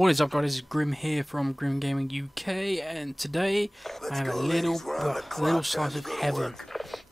What is up guys, it's Grim here from Grim Gaming UK and today I have a little, well, a little slice of heaven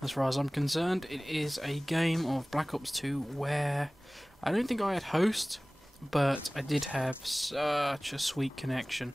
as far as I'm concerned. It is a game of Black Ops 2 where I don't think I had host but I did have such a sweet connection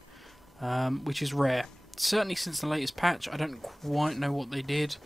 um, which is rare. Certainly since the latest patch I don't quite know what they did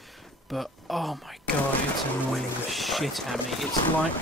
but oh my god it's annoying the shit at me. It's like,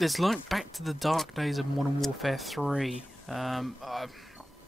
it's like back to the dark days of Modern Warfare 3 um, I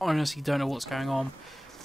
honestly don't know what's going on,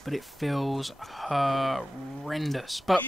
but it feels horrendous. But,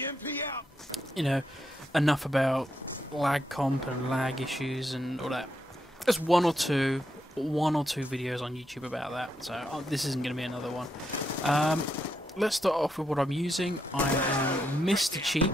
you know, enough about lag comp and lag issues and all that. There's one or two, one or two videos on YouTube about that, so oh, this isn't going to be another one. Um, let's start off with what I'm using. I am Mr. Cheap.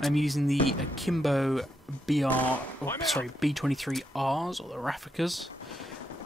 I'm using the Akimbo BR, oh, sorry, B23Rs, or the Rafficas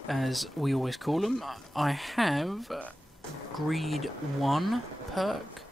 as we always call them. I have Greed 1 perk,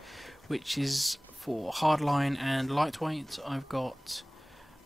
which is for hardline and lightweight. I've got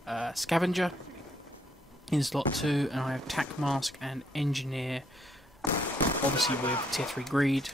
uh, Scavenger in slot 2, and I have Tac Mask and Engineer, obviously with tier 3 Greed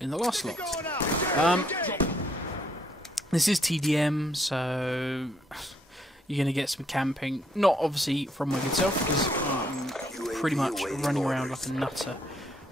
in the last slot. Um, this is TDM, so you're going to get some camping. Not obviously from my good self, because um, pretty much running around like a nutter.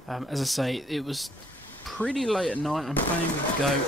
Um, as I say, it was pretty late at night. I'm playing with Goat,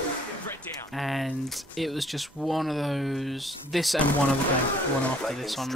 and it was just one of those. This and one other game, one after this on.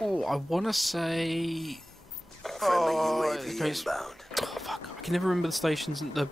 Oh, I want to say. Oh, oh, fuck! I can never remember the stations. The,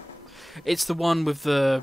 it's the one with the,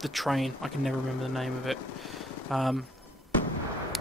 the train. I can never remember the name of it. Um,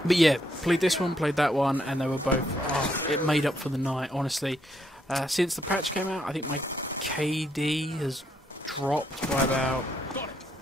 but yeah, played this one, played that one, and they were both. Oh, it made up for the night, honestly. Uh, since the patch came out, I think my KD has dropped by about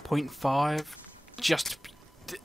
0.5 just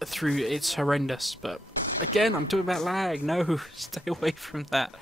through. It's horrendous, but again, I'm talking about lag. No, stay away from that.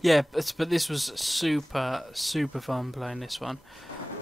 Yeah, but, but this was super, super fun playing this one.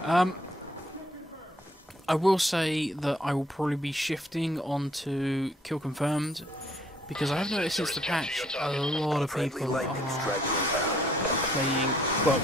Um, I will say that I will probably be shifting onto Kill Confirmed because I have noticed since the patch, a lot of people are playing, well,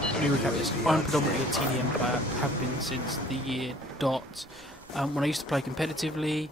let me recap this, I'm predominantly a TDM player, have been since the year dot. Um, when I used to play competitively,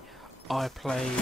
I played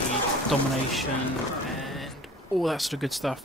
Domination and all that sort of good stuff.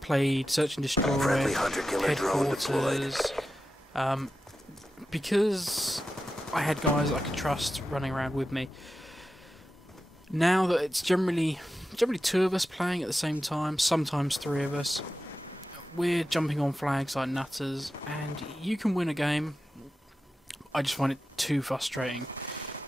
Played Search and Destroy, Headquarters, um, because I had guys I could trust running around with me. Now that it's generally generally two of us playing at the same time, sometimes three of us, we're jumping on flags like nutters, and you can win a game. I just find it too frustrating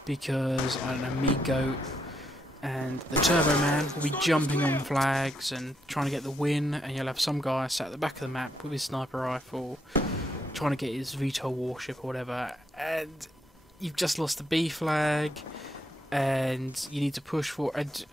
because I don't know, me goat and the Turbo Man will be jumping on flags and trying to get the win, and you'll have some guy sat at the back of the map with his sniper rifle, trying to get his VTOL warship or whatever, and you've just lost the B flag and you need to push for it.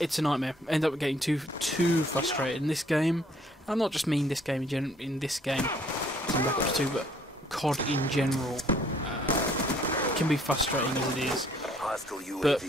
It's a nightmare. End up getting too too frustrated in this game. I'm not just mean this game in, gen in this game, in Black Ops 2, but COD in general uh, can be frustrating as it is. But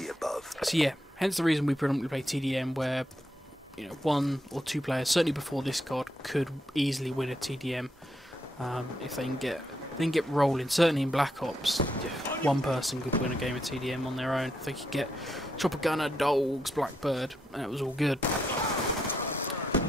so yeah, hence the reason we predominantly play TDM, where you know one or two players, certainly before this card, could easily win a TDM um, if they can get then get rolling. Certainly in Black Ops, one person could win a game of TDM on their own. If they could get Chopper Gunner, Dogs, Blackbird, and it was all good.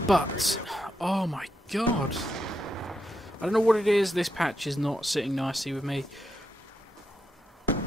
But, oh my god. I don't know what it is, this patch is not sitting nicely with me.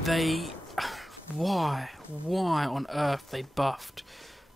They... Why? Why on earth they buffed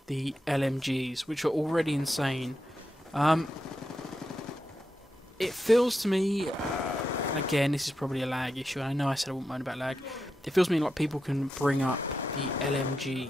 the LMGs, which are already insane. Um, it feels to me... Uh, again, this is probably a lag issue. And I know I said I wouldn't mind about lag. It feels to me like people can bring up the LMG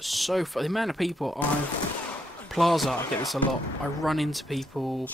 so far. The amount of people I've... Plaza, I get this a lot. I run into people...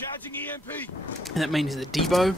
And that means the Debo.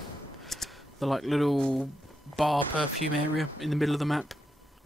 The like little bar perfume area in the middle of the map.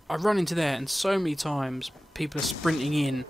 I run into there and so many times people are sprinting in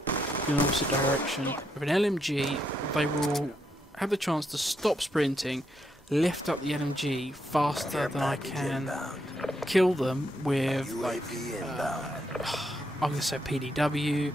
in the opposite direction. With an LMG, they will have the chance to stop sprinting lift up the LMG faster than I can kill them with like uh, I'm gonna say PDW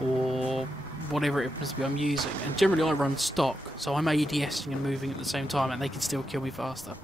or whatever it happens to be I'm using. And generally I run stock, so I'm ADSing and moving at the same time, and they can still kill me faster.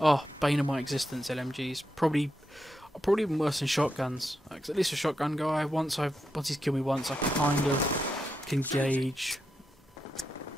Oh, bane of my existence, LMGs. Probably, probably even worse than shotguns. Because at least a shotgun guy, once I've once he's killed me once, I kind of can gauge.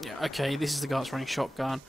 Yeah, okay, this is the guy that's running shotgun.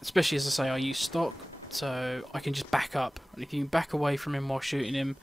Especially as I say, I use stock, so I can just back up. And if you back away from him while shooting him,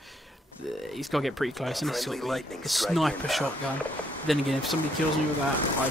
he's got to get pretty close. And it's got the, the sniper shotgun. Then again, if somebody kills me with that, I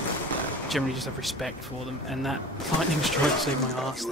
generally just have respect for them, and that lightning strike saved my ass.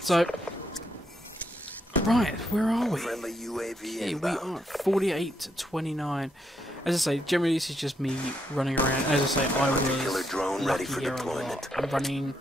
So, right, where are we? Okay, we are 48 to 29. As I say, generally this is just me running around. As I say, I was lucky here a lot. I'm running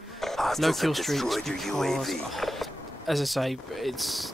no kill streaks because, oh, as I say, it's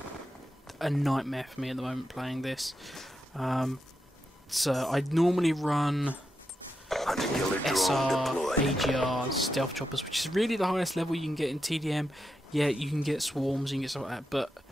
a nightmare for me at the moment playing this. Um, so I normally run SR, AGRs, stealth choppers, which is really the highest level you can get in TDM. Yeah, you can get swarms, you can get stuff like that, but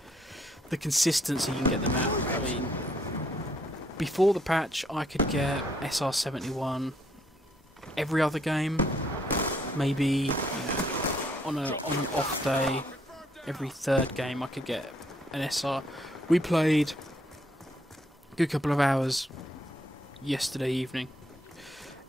the consistency you can get them at. I mean, before the patch, I could get SR71 every other game, maybe you know, on a on an off day, every third game I could get an SR. We played a good couple of hours yesterday evening,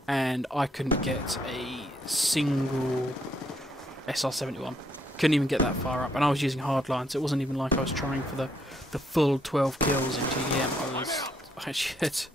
and I couldn't get a single SR71. Couldn't even get that far up, and I was using hardline, so it wasn't even like I was trying for the the full 12 kills in TDM. I was, I shit,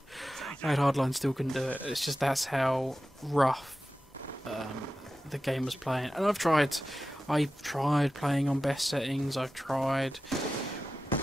I had hardline, still couldn't do it. It's just that's how rough um, the game was playing, and I've tried. I've tried playing on best settings. I've tried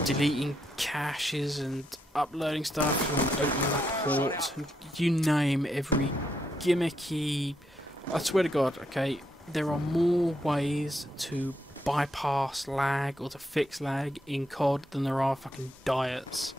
deleting caches and uploading stuff from open report. You name every gimmicky. I swear to God, okay, there are more ways to bypass lag or to fix lag in COD than there are fucking diets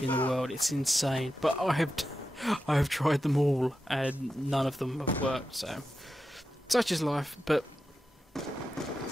in the world. It's insane. But I have, I have tried them all, and none of them have worked. So, such is life. But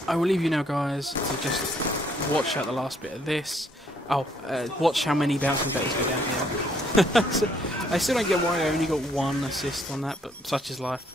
I will leave you now, guys, to just watch out the last bit of this. Oh, uh, watch how many bouncing betties go down here. I still don't get why I only got one assist on that, but such is life.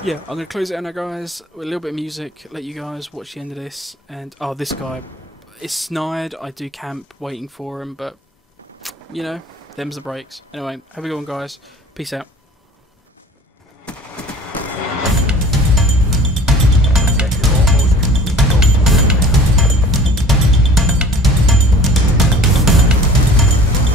Yeah, I'm going to close it out now, guys, with a little bit of music, let you guys watch the end of this, and, oh, this guy is snide, I do camp waiting for him, but, you know, them's the breaks. Anyway, have a good one, guys. Peace out.